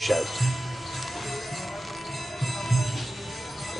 shelter.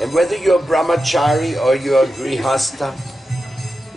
And whether you're brahmachari or you're grihasta,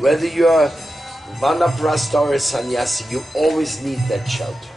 whether you're vanaprastha or sannyasi, you always need that shelter.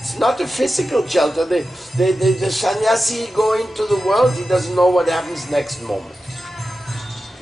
It's not a physical shelter. The, the, the, the sannyasi going to the world, he doesn't know what happens next moment.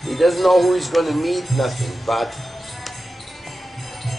He doesn't know who he's going to meet, nothing, but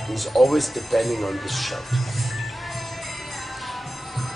he's always depending on this shelter.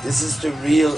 This is the real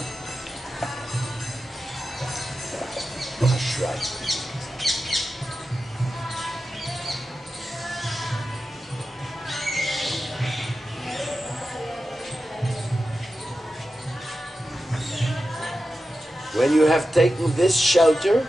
ashray. When you have taken this shelter,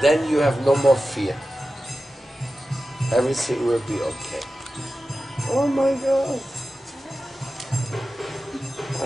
then you have no more fear. Everything will be okay. Oh my God.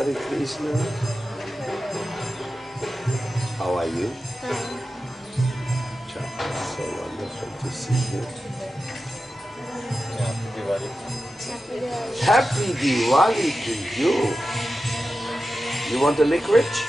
Hare Krishna. How are you? Cha- So wonderful to see you. Happy Diwali to you. You want a licorice?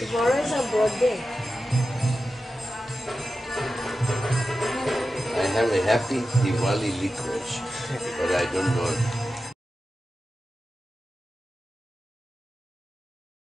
Tomorrow is our birthday. I have a happy Diwali licorice, but I don't know it.